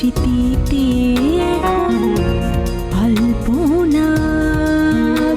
স্মৃতিতে এখন অল্পনা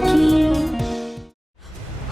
কি?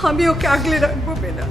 আমি ওকে আগলে রাখব বেনা।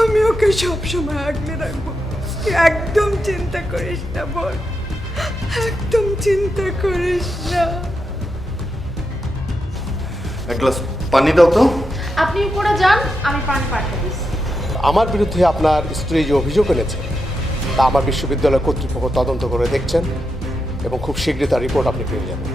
আমি ওকে সবসময় আগলে রাখব। তুই একদম চিন্তা করিস না বল। একদম চিন্তা করিস না। এক গ্লাস পানি দাও তো। আপনি উপরে যান আমি পানি পাঠিয়ে দিচ্ছি। আমার বিরুদ্ধে আপনার স্ত্রী যে অভিযোগ এনেছে তা আমার বিশ্ববিদ্যালয় কর্তৃপক্ষ তদন্ত করে দেখছেন এবং খুব শীঘ্রই তার রিপোর্ট আপনি পেয়ে যাবেন।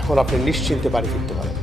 এখন আপনি নিশ্চিন্তে বাড়ি ফিরতে পারেন।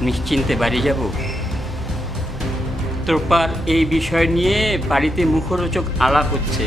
নিশ্চিন্তে বাড়ি যাব? তোরপার এই বিষয় নিয়ে বাড়িতে মুখরোচক আলাপ হচ্ছে।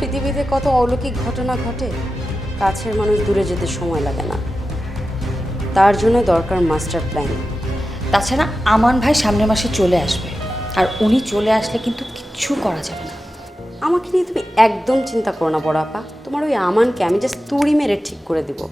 পৃথিবীতে কত অলৌকিক ঘটনা ঘটে কাছের মানুষ দূরে যেতে সময় লাগে না। তার জন্য দরকার মাস্টার প্ল্যান তাছাড়া আমান ভাই সামনের মাসে চলে আসবে। আর উনি চলে আসলে কিন্তু কিচ্ছু করা যাবে না। আমাকে নিয়ে তুমি একদম চিন্তা করো না বড় আপা। তোমার ওই আমানকে আমি জাস্ট তুড়ি মেরে ঠিক করে দিব।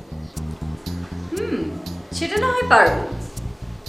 সেটা না হয় পারব।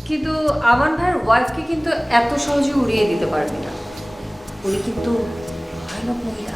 কিন্তু আমান ভাইয়ের ওয়াইফকে কিন্তু এত সহজে উড়িয়ে দিতে পারবি না। উনি কিন্তু ভয়ানক মহিলা।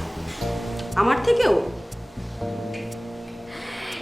আমার থেকেও?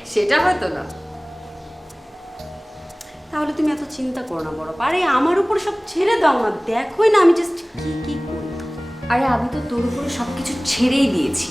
সেটা হয়তো না। তাহলে তুমি এত চিন্তা করো না, বড় আরে, আমার উপর সব ছেড়ে দাও না, দেখোই না, আমি জাস্ট কি কি আরে, আমি তো তোর উপরে সব কিছু ছেড়েই দিয়েছি।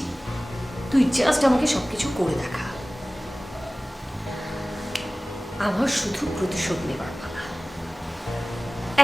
তুই জাস্ট আমাকে সব কিছু করে দেখা। আমার শুধু প্রতিশোধ নেবার পালা।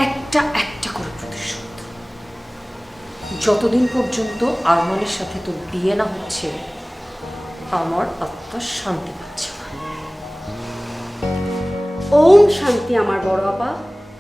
একটা একটা করে প্রতিশোধ। যতদিন পর্যন্ত আরমানের সাথে তোর বিয়ে না হচ্ছে, আমার আত্মা শান্তি পাচ্ছে ওম শান্তি আমার বড় আপা।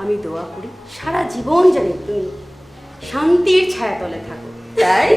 আমি দোয়া করি, সারা জীবন জানি তুমি শান্তির ছায়াতলে থাকো। তাই?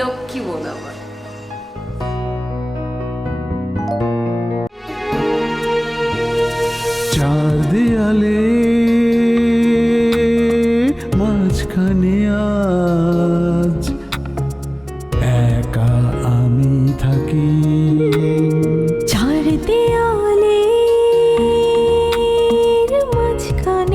লক্ষ্মী বোন আমার।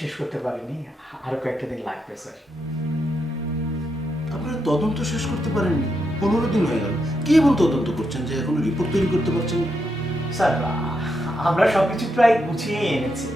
শেষ করতে পারিনি। আরও কয়েকটা দিন লাগবে স্যার আপনারা তদন্ত শেষ করতে পারেননি পনেরো দিন হয়ে গেল। কি এমন তদন্ত করছেন যে এখনও রিপোর্ট তৈরি করতে পারছেন স্যার আমরা সবকিছু প্রায় গুছিয়ে এনেছি।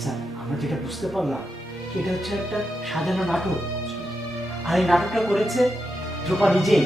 স্যার আমরা যেটা বুঝতে পারলাম এটা হচ্ছে একটা সাজানো নাটক। আর এই নাটকটা করেছে দ্রোপা নিজেই।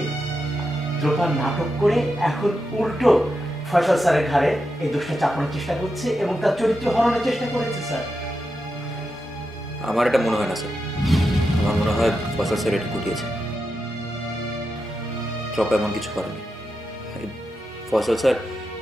দ্রোপা নাটক করে এখন উল্টো ফয়সাল স্যারের ঘাড়ে এই দোষটা চাপানোর চেষ্টা করছে এবং তার চরিত্র হরণের চেষ্টা করেছে স্যার। আমার এটা মনে হয় না স্যার। আমার মনে হয় ফসল স্যার এটা ঘটিয়েছে। ট্রপ এমন কিছু করেনি। ফসল স্যার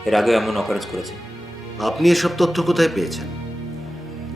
এর আগেও এমন অকারেজ করেছে। আপনি এসব তথ্য কোথায় পেয়েছেন?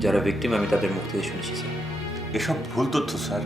যারা ভিকটিম আমি তাদের মুখ থেকে শুনেছি স্যার। এসব ভুল তথ্য স্যার।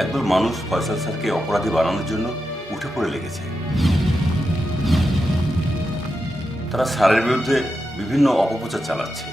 একদল মানুষ ফয়সাল স্যারকে অপরাধী বানানোর জন্য উঠে পড়ে লেগেছে। তারা স্যারের বিরুদ্ধে বিভিন্ন অপপ্রচার চালাচ্ছে।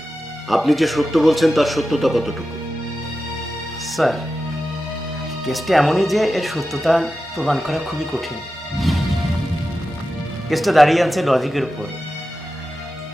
আপনি যে সত্য বলছেন তার সত্যতা কতটুকু? স্যার কেসটা এমনই যে এর সত্যতা প্রমাণ করা খুবই কঠিন। কেসটা দাঁড়িয়ে আছে লজিকের উপর।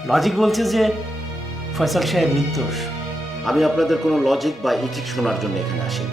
লজিক বলছে যে ফয়সাল সাহেব নির্দোষ। আমি আপনাদের কোনো লজিক বা ইথিক শোনার জন্য এখানে আসি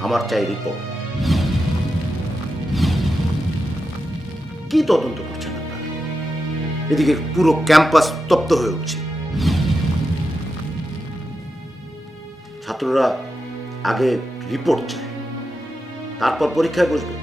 আমার চাই রিপোর্ট। কি তদন্ত এদিকে পুরো ক্যাম্পাস তপ্ত হয়ে উঠছে। ছাত্ররা আগে রিপোর্ট চায়, তারপর পরীক্ষায় বসবে।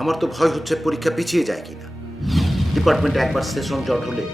আমার তো ভয় হচ্ছে পরীক্ষা পিছিয়ে যায় কিনা। ডিপার্টমেন্টে একবার সেশন জট হলে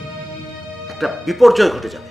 একটা বিপর্যয় ঘটে যাবে।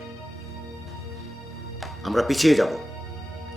আমরা পিছিয়ে যাব,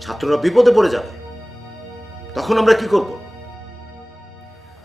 ছাত্ররা বিপদে পড়ে যাবে। তখন আমরা কি করব?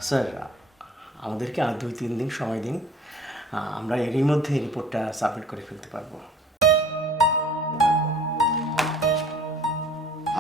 স্যার আমাদেরকে আর দুই তিন দিন সময় দিন আমরা এরই মধ্যে রিপোর্টটা সাবমিট করে ফেলতে পারব।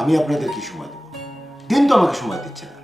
আমি আপনাদের কি সময় দেব? দিন তো আমাকে সময় দিচ্ছে না।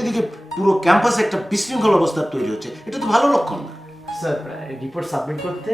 এদিকে পুরো ক্যাম্পাসে একটা বিশৃঙ্খল অবস্থা তৈরি হচ্ছে। এটা তো ভালো লক্ষণ না। স্যার রিপোর্ট সাবমিট করতে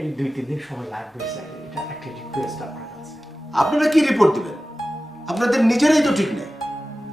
এই দুই তিন দিন সময় লাগবে স্যার। এটা একটা রিকোয়েস্ট আপনার কাছে। আপনারা কি রিপোর্ট দিবেন? আপনাদের নিজেরাই তো ঠিক নেই।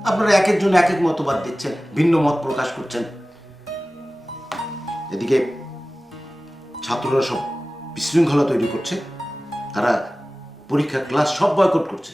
আপনারা এক একজন এক এক মতবাদ দিচ্ছেন ভিন্ন মত প্রকাশ করছেন। এদিকে ছাত্ররা সব বিশৃঙ্খলা তৈরি করছে। তারা পরীক্ষা ক্লাস সব বয়কট করছে।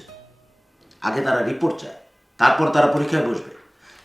আগে তারা রিপোর্ট চায়, তারপর তারা পরীক্ষায় বসবে।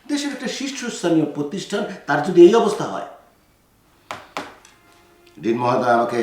দেশের একটা শীর্ষস্থানীয় প্রতিষ্ঠান, তার যদি এই অবস্থা হয়, ডিন মহোদয় আমাকে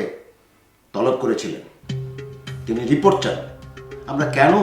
তলব করেছিলেন। তিনি রিপোর্ট চান। আমরা কেন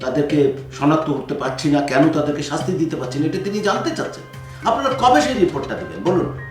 তাদেরকে শনাক্ত করতে পারছি না? কেন তাদেরকে শাস্তি দিতে পারছি না? এটা তিনি জানতে চাচ্ছেন। আপনারা কবে সেই রিপোর্টটা দেবেন? বলুন।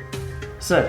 স্যার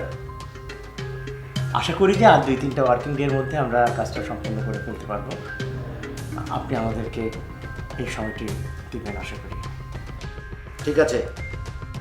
আশা করি যে আর দুই তিনটা ওয়ার্কিং ডে এর মধ্যে আমরা কাজটা সম্পন্ন করে ফেলতে পারব। আপনি আমাদেরকে এই সময়টি দিবেন আশা করি। ঠিক আছে।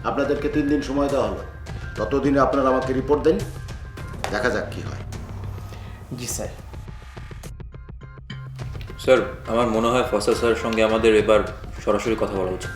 আপনাদেরকে তিন দিন সময় দেওয়া হলো। ততদিনে আপনারা আমাকে রিপোর্ট দেন। দেখা যাক কি হয়। জি স্যার। স্যার আমার মনে হয় ফসল স্যারের সঙ্গে আমাদের এবার সরাসরি কথা বলা উচিত।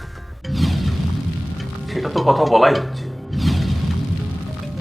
সেটা তো কথা বলাই হচ্ছে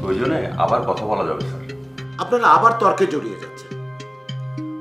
প্রয়োজনে আবার কথা বলা যাবে স্যার। আপনারা আবার তর্কে জড়িয়ে যাচ্ছেন।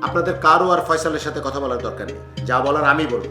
আপনাদের কারও আর ফয়সালের সাথে কথা বলার দরকার নেই। যা বলার আমি বলব।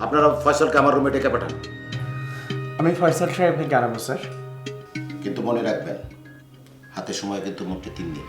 আপনারা ফয়সালকে আমার রুমে ডেকে পাঠান। আমি ফয়সাল সাহেবকে জানাব স্যার। কিন্তু মনে রাখবেন হাতে সময় কিন্তু মোট তিন দিন।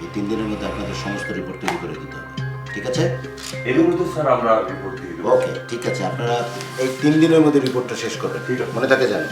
এই তিন দিনের মধ্যে আপনাদের সমস্ত রিপোর্ট তৈরি করে দিতে হবে। ঠিক আছে? এর মধ্যে স্যার আমরা রিপোর্ট দিয়ে দেবো। ওকে ঠিক আছে। আপনারা এই তিন দিনের মধ্যে রিপোর্টটা শেষ করবেন। ঠিক আছে। মনে থাকে জানেন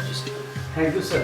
থ্যাংক ইউ স্যার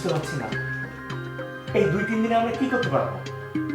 বুঝতে পারছি না। এই দুই তিন দিনে আমরা কি করতে পারব?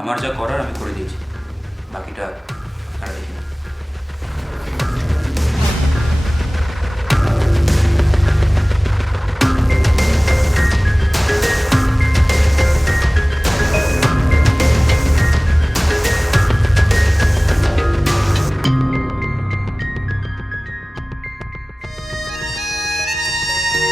আমার যা করার আমি করে দিয়েছি। বাকিটা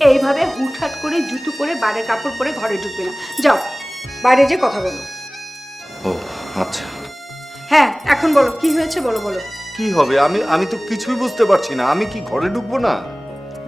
এইভাবে হুটহাট করে জুতো পরে বাইরের কাপড় পরে ঘরে ঢুকবে না। যাও বাইরে যে কথা বলো। ও আচ্ছা। হ্যাঁ এখন বলো কি হয়েছে বলো বলো। কি হবে? আমি আমি তো কিছুই বুঝতে পারছি না। আমি কি ঘরে ঢুকবো না?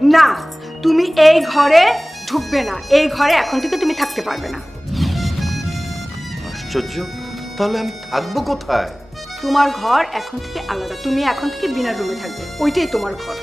না তুমি এই ঘরে ঢুকবে না। এই ঘরে এখন থেকে তুমি থাকতে পারবে না। আশ্চর্য। তাহলে আমি থাকব কোথায়? তোমার ঘর এখন থেকে আলাদা। তুমি এখন থেকে বিনা রুমে থাকবে। ওইটাই তোমার ঘর।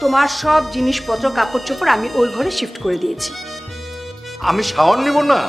তোমার সব জিনিসপত্র কাপড় চোপড় আমি ওই ঘরে শিফট করে দিয়েছি। আমি শাওয়ার নেব না?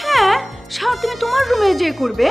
হ্যাঁ শাওয়ার তুমি তোমার রুমে যে করবে।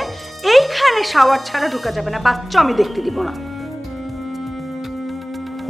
এইখানে শাওয়ার ছাড়া ঢোকা যাবে না বাচ্চা আমি দেখতে দিব না।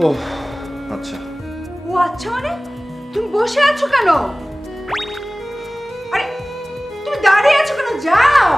ও আচ্ছা। ও আচ্ছা মানে? তুমি বসে আছো কেন? আরে তুমি দাঁড়িয়ে আছো কেন? যাও।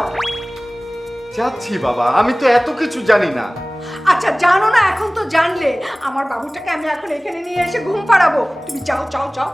যাচ্ছি বাবা আমি তো এত কিছু জানি না। আচ্ছা জানো না, এখন তো জানলে। আমার বাবুটাকে আমি এখন এখানে নিয়ে এসে ঘুম পাড়াবো। তুমি যাও যাও যাও।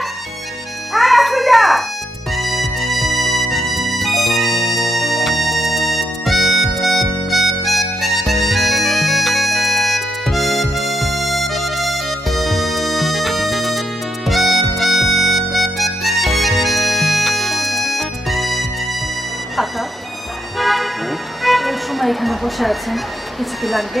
বসে আছেন কিছু কি লাগবে?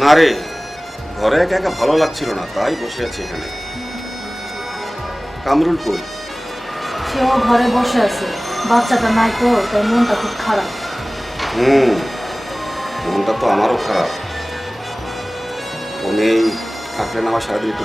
না রে ঘরে একা একা ভালো লাগছিল না তাই বসে আছি এখানে। কামরুল কই? সেও ঘরে বসে আছে। বাচ্চাটা নাই তো তাই মনটা খুব খারাপ। হুম মনটা তো আমারও খারাপ। ও নেই থাকলে না আমার সারাদিন একটু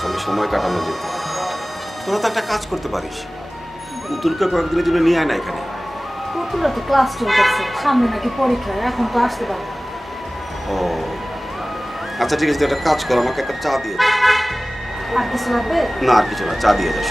সঙ্গে সময় কাটানো যেত। তোরা তো একটা কাজ করতে পারিস। পুতুলকে কয়েকদিনের জন্য নিয়ে আয় না এখানে। পুতুলা তো ক্লাস চলতেছে। সামনে নাকি পরীক্ষা এখন তো আসতে পারবে ও। আচ্ছা ঠিক আছে তুই একটা কাজ কর আমাকে একটা চা দিয়ে দে। আর কিছু লাগবে? না আর কিছু না চা দিয়ে যাস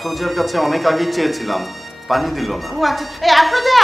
আফরোজার কাছে অনেক আগেই চেয়েছিলাম পানি দিল না। ও আচ্ছা এই আফরোজা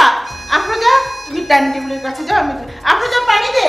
আফরোজা তুমি ডাইনিং টেবিলের কাছে যাও আমি আফরোজা পানি দে।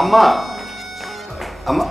আম্মা আম্মা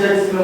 পানি চাইছিল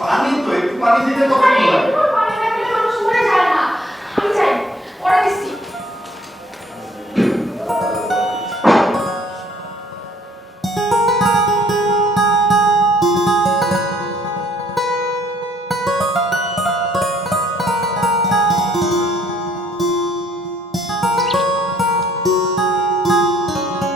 পানি তো একটু পানি দিতে কত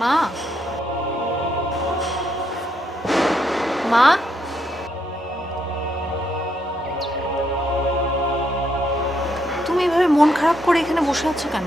মা। মা। তুমি এভাবে মন খারাপ করে এখানে বসে আছো কেন?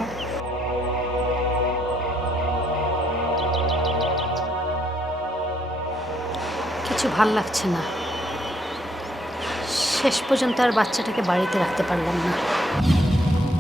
কিছু ভালো লাগছে না। শেষ পর্যন্ত আর বাচ্চাটাকে বাড়িতে রাখতে পারলাম না।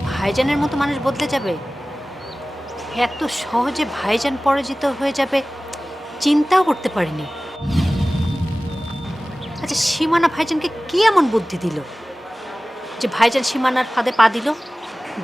ভাইজানের মতো মানুষ বদলে যাবে? এত সহজে ভাইজান পরাজিত হয়ে যাবে চিন্তাও করতে পারিনি। আচ্ছা সীমানা ভাইজানকে কি এমন বুদ্ধি দিল? যে ভাইজান সীমানার ফাঁদে পা দিল?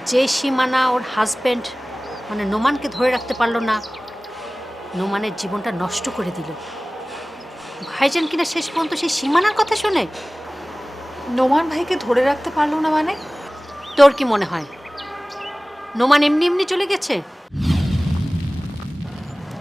যে সীমানা ওর হাজব্যান্ড মানে নোমানকে ধরে রাখতে পারল না নোমানের জীবনটা নষ্ট করে দিল। ভাইজান কিনা শেষ পর্যন্ত সেই সীমানার কথা শোনে? নোমান ভাইকে ধরে রাখতে পারল না মানে? তোর কি মনে হয়? নোমান এমনি এমনি চলে গেছে?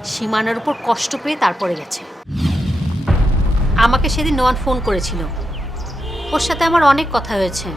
সীমানার উপর কষ্ট পেয়ে তারপরে গেছে। আমাকে সেদিন নোমান ফোন করেছিল। ওর সাথে আমার অনেক কথা হয়েছে।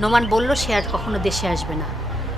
নোমান বলল, সে আর কখনো দেশে আসবে না।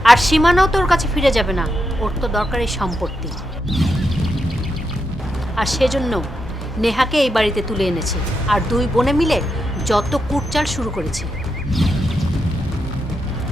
আর সীমানাও তো ওর কাছে ফিরে যাবে না। ওর তো দরকার এই সম্পত্তি। আর সেজন্য নেহাকে এই বাড়িতে তুলে এনেছে। আর দুই বোনে মিলে যত কুটচাল শুরু করেছে।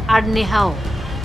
আর নেহাও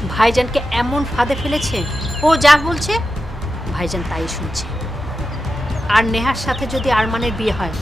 ভাইজানকে এমন ফাঁদে ফেলেছে, ও যা বলছে ভাইজান তাই শুনছে। আর নেহার সাথে যদি আরমানের বিয়ে হয়,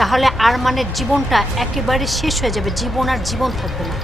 তাহলে আরমানের জীবনটা একেবারে শেষ হয়ে যাবে, জীবন আর জীবন থাকবে না।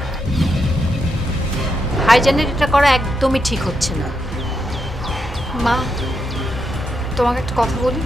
ভাইজানের এটা করা একদমই ঠিক হচ্ছে না। মা, তোমাকে একটা কথা বলি?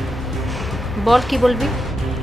বল কি বলবি?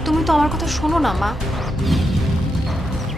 তুমি তো আমার কথা শোনো না, মা।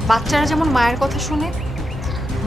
বাচ্চারা যেমন মায়ের কথা শুনে,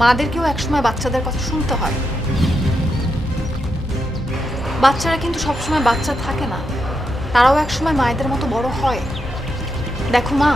মাদেরকেও একসময় বাচ্চাদের কথা শুনতে হয়। বাচ্চারা কিন্তু সবসময় বাচ্চা থাকে না। তারাও একসময় মায়েদের মতো বড় হয়। দেখো মা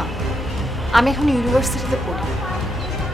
আমি এখন ইউনিভার্সিটিতে পড়ি।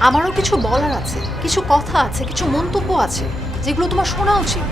আমারও কিছু বলার আছে কিছু কথা আছে কিছু মন্তব্য আছে যেগুলো তোমার শোনা উচিত।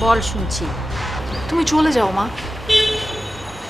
বল শুনছি। তুমি চলে যাও মা।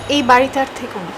এই বাড়িতে আর থেকো না।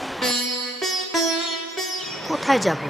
কোথায় যাব?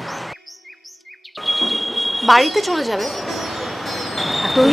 বাড়িতে চলে যাবে। তুই?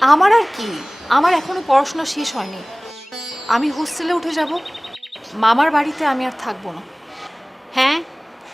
আমার আর কি? আমার এখনও পড়াশোনা শেষ হয়নি। আমি হোস্টেলে উঠে যাব। মামার বাড়িতে আমি আর থাকব না। হ্যাঁ?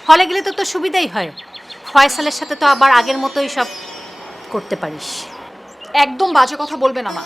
হলে গেলে তো তোর সুবিধাই হয়। ফয়সালের সাথে তো আবার আগের মতোই সব করতে পারিস। একদম বাজে কথা বলবে না মা।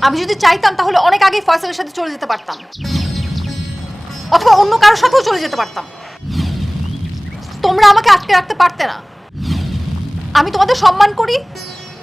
আমি যদি চাইতাম তাহলে অনেক আগেই ফয়সালের সাথে চলে যেতে পারতাম। অথবা অন্য কারোর সাথেও চলে যেতে পারতাম। তোমরা আমাকে আটকে রাখতে পারতে না। আমি তোমাদের সম্মান করি।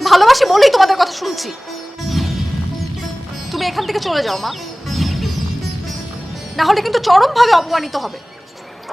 ভালোবাসি বলেই তোমাদের কথা শুনছি। তুমি এখান থেকে চলে যাও মা। না হলে কিন্তু চরমভাবে অপমানিত হবে।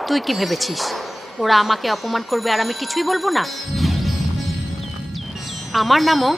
তুই কি ভেবেছিস? ওরা আমাকে অপমান করবে আর আমি কিছুই বলব না? আমার নামও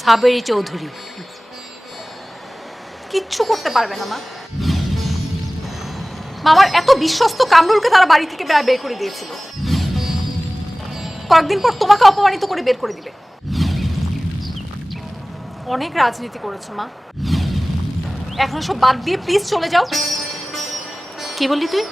সাবেরি চৌধুরী। কিচ্ছু করতে পারবে না মা। মামার এত বিশ্বস্ত কামরুলকে তারা বাড়ি থেকে বের করে দিয়েছিল। কয়েকদিন পর তোমাকে অপমানিত করে বের করে দিবে। অনেক রাজনীতি করেছ মা। এখন সব বাদ দিয়ে প্লিজ চলে যাও। কি বললি তুই?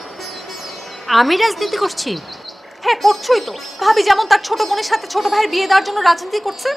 আমি রাজনীতি করছি? হ্যাঁ করছোই তো। ভাবি যেমন তার ছোট বোনের সাথে ছোট ভাইয়ের বিয়ে দেওয়ার জন্য রাজনীতি করছে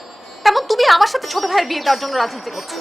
তেমন তুমি আমার সাথে ছোট ভাইয়ের বিয়ে দেওয়ার জন্য রাজনীতি করছ।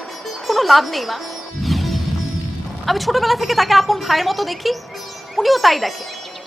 কোনো লাভ নেই মা। আমি ছোটবেলা থেকে তাকে আপন ভাইয়ের মতো দেখি উনিও তাই দেখে।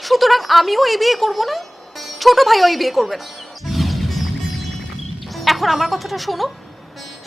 সুতরাং আমিও এই বিয়ে করব না ছোট ভাইও এই বিয়ে করবে না। এখন আমার কথাটা শোনো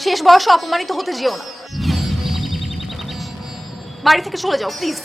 শেষ বয়সে অপমানিত হতে যেও না। বাড়ি থেকে চলে যাও প্লিজ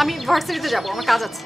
আমি ভার্সিটিতে যাব আমার কাজ আছে।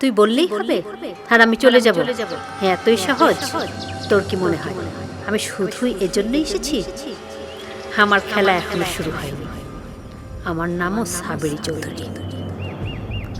তুই বললেই হবে। আর আমি চলে যাব। হ্যাঁ এতই সহজ। তোর কি মনে হয়? আমি শুধুই এজন্যই এসেছি? আমার খেলা এখনও শুরু হয়নি। আমার নামও সাবেরি চৌধুরী।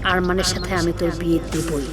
আরমানের সাথে আমি তোর বিয়ে দেবই।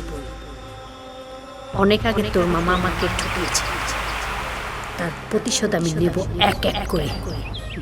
অনেক আগে তোর মামা আমাকে ঠকিয়েছে। তার প্রতিশোধ আমি নেব এক এক করে।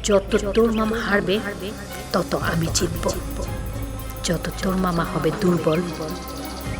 যত তোর মামা হারবে, তত আমি জিতব। যত তোর মামা হবে দুর্বল,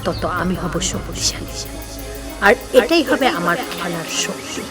তত আমি হব শক্তিশালী। আর এটাই হবে আমার খেলার শক্তি।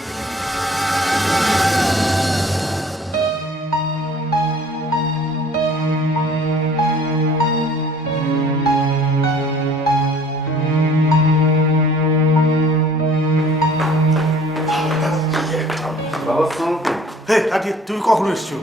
এসছো?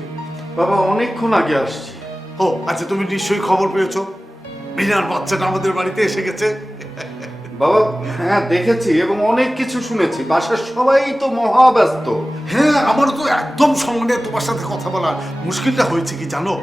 বাবা অনেকক্ষণ আগে আসছি। ও আচ্ছা তুমি নিশ্চয়ই খবর পেয়েছ? বিনার বাচ্চাটা আমাদের বাড়িতে এসে গেছে। বাবা হ্যাঁ দেখেছি এবং অনেক কিছু শুনেছি। বাসার সবাই তো মহাব্যস্ত। হ্যাঁ আমারও তো একদম সঙ্গে তোমার সাথে কথা বলা মুশকিলটা হয়েছে কি জানো?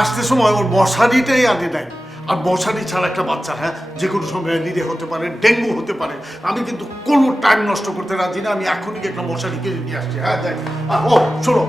আসতে সময় ওর মশারিটাই আনে নাই। আর মশারি ছাড়া একটা বাচ্চা হ্যাঁ যে কোনো সময় নিরে হতে পারে ডেঙ্গু হতে পারে। আমি কিন্তু কোনো টাইম নষ্ট করতে রাজি না। আমি এখনই একটা মশারি কিনে নিয়ে আসছি। হ্যাঁ যাই। আর ও শোনো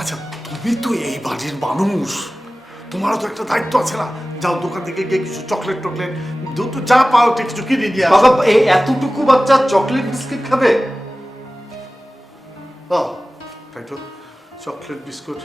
আচ্ছা তুমি তো এই বাড়ির মানুষ। তোমারও তো একটা দায়িত্ব আছে না? যাও দোকান থেকে গিয়ে কিছু চকলেট টকলেট যা পাও ওটা কিছু কিনে নিয়ে বাবা এই এতটুকু বাচ্চা চকলেট বিস্কিট খাবে? ও তাই তো চকলেট বিস্কুট।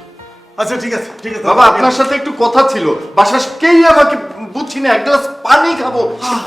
আচ্ছা ঠিক আছে ঠিক আছে। বাবা আপনার সাথে একটু কথা ছিল। বাসার কেই আমাকে বুঝছি না এক গ্লাস পানি খাব।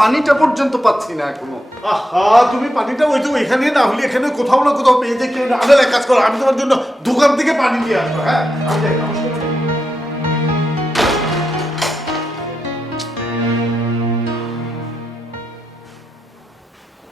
পানিটা পর্যন্ত পাচ্ছি না এখনও। আহা তুমি পানিটা ওই তো এখানে না হলে এখানে কোথাও না কোথাও পেয়ে যাই কেউ না এক কাজ করো আমি তোমার জন্য দোকান থেকে পানি নিয়ে আসব হ্যাঁ? আমি যাই, নমস্কার।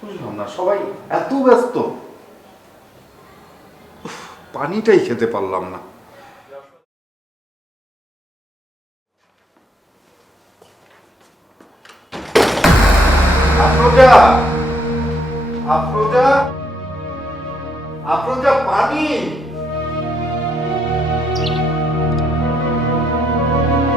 বুঝলাম না সবাই এত ব্যস্ত। পানিটাই খেতে পারলাম না।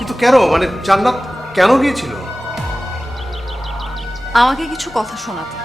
কিন্তু কেন? মানে জান্নাত কেন গিয়েছিল? আমাকে কিছু কথা শোনাতে।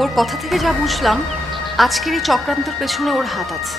ওর কথা থেকে যা বুঝলাম আজকের এই চক্রান্তের পেছনে ওর হাত আছে।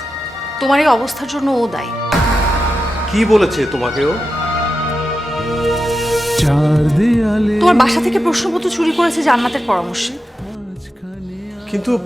তোমার এই অবস্থার জন্য ও দায়ী। কি বলেছে তোমাকে ও? তোমার বাসা থেকে প্রশ্নপত্র চুরি করেছে জান্নাতের পরামর্শে। কিন্তু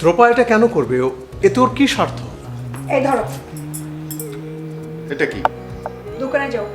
দ্রোপা এটা কেন করবে? ও এতে ওর কি স্বার্থ? এই ধরো এটা কি? দোকানে যাও।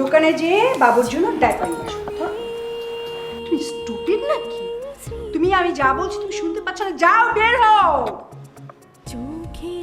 দোকানে যেয়ে বাবুর জন্য ডাইপার নিয়ে আসো তুমি স্টুপিড নাকি? তুমি আমি যা বলছি তুমি শুনতে পাচ্ছ না? যাও বের হও।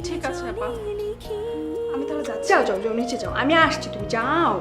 ঠিক আছে আপা। আমি তাহলে যাচ্ছি। যাও যাও যাও নিচে যাও। আমি আসছি তুমি যাও।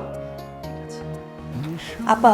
আপা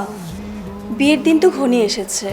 বিয়ের দিন তো ঘনিয়ে এসেছে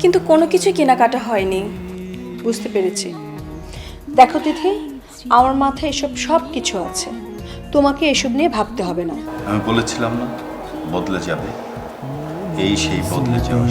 কিন্তু কোনো কিছু কেনাকাটা হয়নি। বুঝতে পেরেছি। দেখো তিথি আমার মাথায় এসব সব কিছু আছে। তোমাকে এসব নিয়ে ভাবতে হবে না। আমি বলেছিলাম না বদলে যাবে। এই সেই বদলে যাওয়া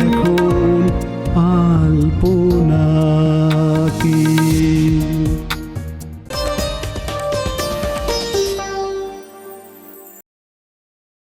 এখন আলপনা কি?